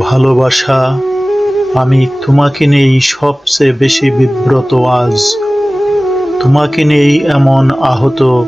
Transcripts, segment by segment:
ভালোবাসা, আমি তোমাকে নেই সবচেয়ে বেশি বিব্রত আজ। তোমাকে নেই এমন আহত,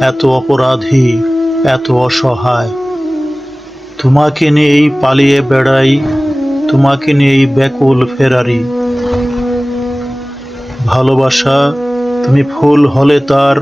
এত অপরাধী, এত অসহায়। তোমাকে নেই পালিয়ে বেড়াই, তোমাকে নেই ব্যাকুল ফেরারি। ভালোবাসা, তুমি ফুল হলে তার,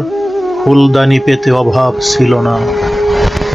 ফুলদানি পেতে অভাব ছিল না।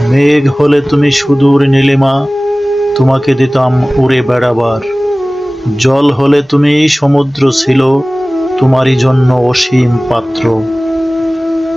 মেঘ হলে তুমি সুদূর নীলিমা তোমাকে দিতাম উড়ে বেড়াবার। জল হলে তুমি সমুদ্র ছিল, তোমারই জন্য অসীম পাত্র।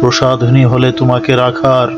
প্রসাধনী হলে তোমাকে রাখার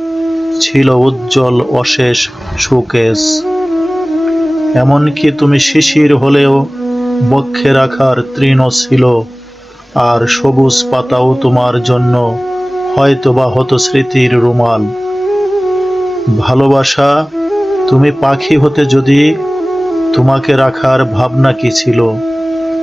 ছিল উজ্জ্বল অশেষ শোকেস। এমনকি তুমি শিশির হলেও বক্ষে রাখার তৃণ ছিল, আর সবুজ পাতাও তোমার জন্য হয়তোবা হতো স্মৃতির রুমাল। ভালোবাসা তুমি পাখি হতে যদি তোমাকে রাখার ভাবনা কি ছিল?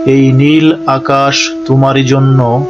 এই নীল আকাশ তোমারই জন্য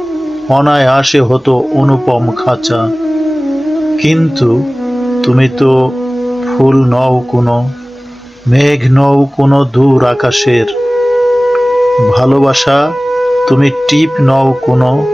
অনায়াসে হতো অনুপম খাঁচা। কিন্তু তুমি তো ফুল নও কোনো, মেঘ নও কোনো দূর আকাশের। ভালোবাসা তুমি টিপ নও কোনো,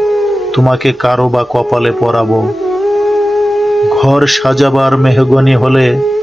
তোমাকে কারও বা কপালে পরাবো। ঘর সাজাবার মেহগনি হলে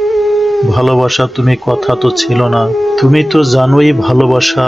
ভালোবাসা তুমি কথা তো ছিল না। তুমি তো জানোই ভালোবাসা,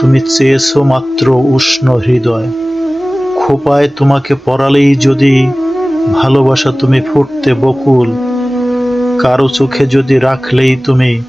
তুমি চেয়েছো মাত্র উষ্ণ হৃদয়। খোপায় তোমাকে পড়ালেই যদি ভালোবাসা তুমি ফুটতে বকুল, কারও চোখে যদি রাখলেই তুমি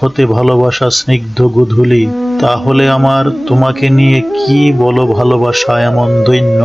হতে ভালোবাসা স্নিগ্ধ গুধুলি, তাহলে আমার তোমাকে নিয়ে কি বলো ভালোবাসা এমন দৈন্য?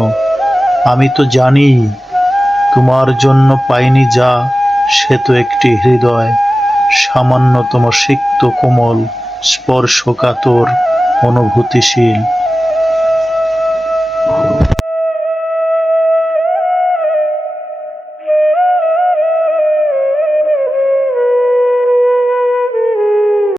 আমি তো জানি, তোমার জন্য পাইনি যা, সে তো একটি হৃদয়। সামান্যতম সিক্ত কোমল স্পর্শকাতর অনুভূতিশীল।